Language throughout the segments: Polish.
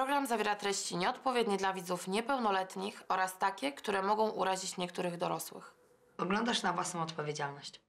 Program zawiera treści nieodpowiednie dla widzów niepełnoletnich oraz takie, które mogą urazić niektórych dorosłych. Oglądasz na własną odpowiedzialność.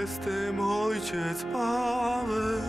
Jestem ojciec Paweł.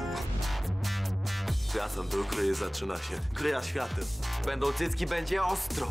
Wracam do ukryje, zaczyna się. Kryja światem. Będą cycki, będzie ostro.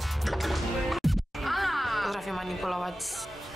Potrafię manipulować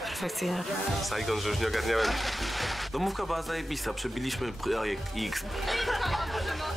perfekcyjnie. Saigon, że już nie ogarniałem. Domówka była zajebista, przebiliśmy projekt X.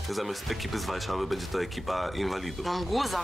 Zamiast ekipy z Warszawy będzie to ekipa inwalidów. Mam guza,